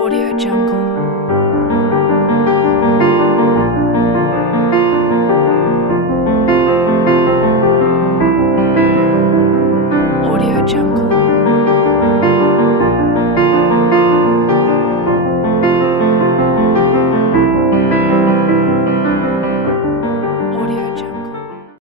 Audio Jungle.